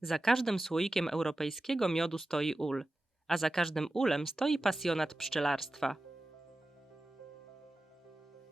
Za każdym słoikiem europejskiego miodu stoi ul, a za każdym ulem stoi pasjonat pszczelarstwa.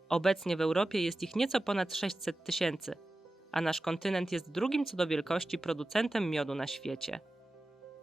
Obecnie w Europie jest ich nieco ponad 600 tysięcy, a nasz kontynent jest drugim co do wielkości producentem miodu na świecie.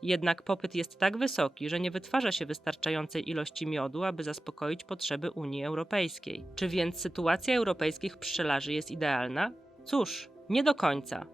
Jednak popyt jest tak wysoki, że nie wytwarza się wystarczającej ilości miodu, aby zaspokoić potrzeby Unii Europejskiej. Czy więc sytuacja europejskich pszczelarzy jest idealna? Cóż, nie do końca.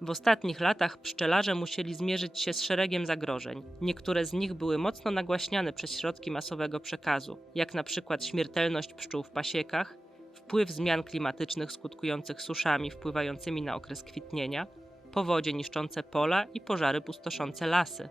W ostatnich latach pszczelarze musieli zmierzyć się z szeregiem zagrożeń. Niektóre z nich były mocno nagłaśniane przez środki masowego przekazu, jak na przykład śmiertelność pszczół w pasiekach, wpływ zmian klimatycznych skutkujących suszami wpływającymi na okres kwitnienia, powodzie niszczące pola i pożary pustoszące lasy.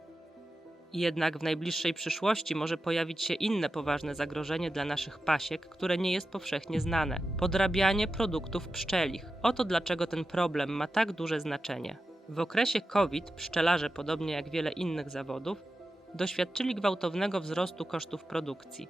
Jednak w najbliższej przyszłości może pojawić się inne poważne zagrożenie dla naszych pasiek, które nie jest powszechnie znane podrabianie produktów pszczelich. Oto dlaczego ten problem ma tak duże znaczenie. W okresie COVID pszczelarze, podobnie jak wiele innych zawodów, doświadczyli gwałtownego wzrostu kosztów produkcji.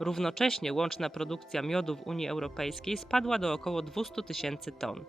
Równocześnie łączna produkcja miodu w Unii Europejskiej spadła do około 200 tysięcy ton.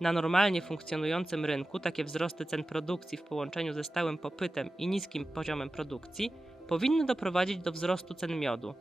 Na normalnie funkcjonującym rynku takie wzrosty cen produkcji w połączeniu ze stałym popytem i niskim poziomem produkcji powinny doprowadzić do wzrostu cen miodu.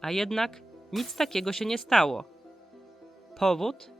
A jednak nic takiego się nie stało. Powód?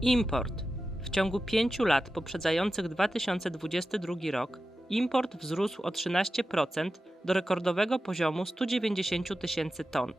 Import. W ciągu pięciu lat poprzedzających 2022 rok import wzrósł o 13% do rekordowego poziomu 190 tysięcy ton.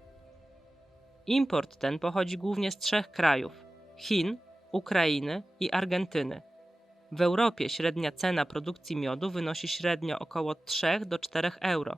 Import ten pochodzi głównie z trzech krajów: Chin, Ukrainy i Argentyny. W Europie średnia cena produkcji miodu wynosi średnio około 3 do 4 euro,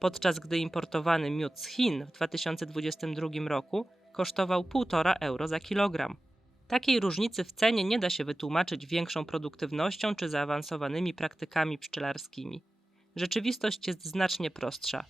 podczas gdy importowany miód z Chin w 2022 roku kosztował 1,5 euro za kilogram. Takiej różnicy w cenie nie da się wytłumaczyć większą produktywnością czy zaawansowanymi praktykami pszczelarskimi. Rzeczywistość jest znacznie prostsza.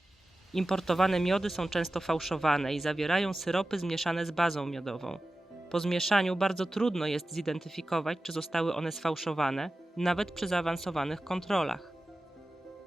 Importowane miody są często fałszowane i zawierają syropy zmieszane z bazą miodową. Po zmieszaniu bardzo trudno jest zidentyfikować, czy zostały one sfałszowane, nawet przy zaawansowanych kontrolach.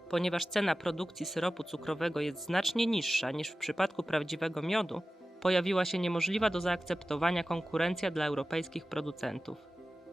Ponieważ cena produkcji syropu cukrowego jest znacznie niższa niż w przypadku prawdziwego miodu, pojawiła się niemożliwa do zaakceptowania konkurencja dla europejskich producentów.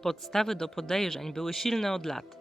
Podstawy do podejrzeń były silne od lat,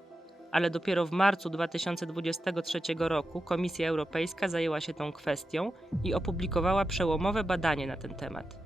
ale dopiero w marcu 2023 roku Komisja Europejska zajęła się tą kwestią i opublikowała przełomowe badanie na ten temat.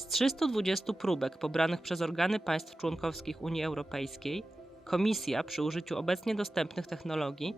Z 320 próbek pobranych przez organy państw członkowskich Unii Europejskiej, Komisja przy użyciu obecnie dostępnych technologii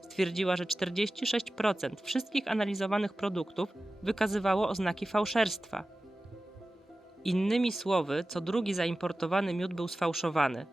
stwierdziła, że 46% wszystkich analizowanych produktów wykazywało oznaki fałszerstwa. Innymi słowy, co drugi zaimportowany miód był sfałszowany.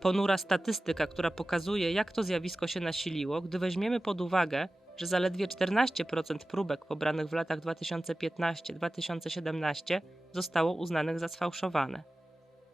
Ponura statystyka, która pokazuje, jak to zjawisko się nasiliło, gdy weźmiemy pod uwagę, że zaledwie 14% próbek pobranych w latach 2015-2017 zostało uznanych za sfałszowane.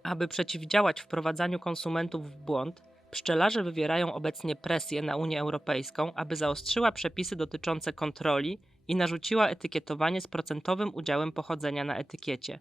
Aby przeciwdziałać wprowadzaniu konsumentów w błąd, pszczelarze wywierają obecnie presję na Unię Europejską, aby zaostrzyła przepisy dotyczące kontroli i narzuciła etykietowanie z procentowym udziałem pochodzenia na etykiecie.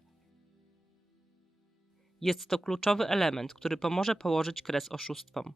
Jest to kluczowy element, który pomoże położyć kres oszustwom.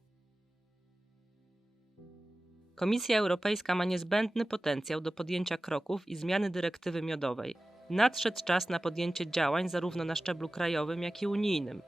Komisja Europejska ma niezbędny potencjał do podjęcia kroków i zmiany dyrektywy miodowej. Nadszedł czas na podjęcie działań zarówno na szczeblu krajowym, jak i unijnym.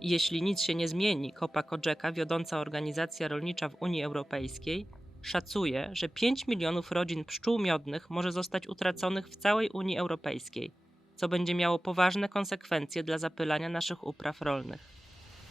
Jeśli nic się nie zmieni, Copa Cogeca, wiodąca organizacja rolnicza w Unii Europejskiej, szacuje, że 5 milionów rodzin pszczół miodnych może zostać utraconych w całej Unii Europejskiej, co będzie miało poważne konsekwencje dla zapylania naszych upraw rolnych.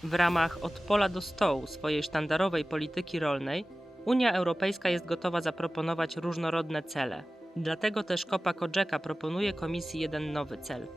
W ramach od pola do stołu swojej sztandarowej polityki rolnej Unia Europejska jest gotowa zaproponować różnorodne cele. Dlatego też Copa Cogeca proponuje Komisji jeden nowy cel.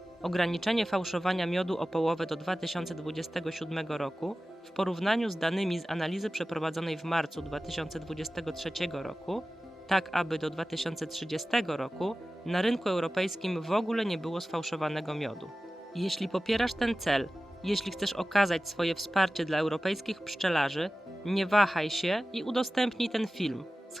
Ograniczenie fałszowania miodu o połowę do 2027 roku w porównaniu z danymi z analizy przeprowadzonej w marcu 2023 roku, tak aby do 2030 roku na rynku europejskim w ogóle nie było sfałszowanego miodu. Jeśli popierasz ten cel, jeśli chcesz okazać swoje wsparcie dla europejskich pszczelarzy, nie wahaj się i udostępnij ten film z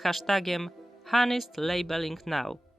hashtagiem Honest Labeling Now.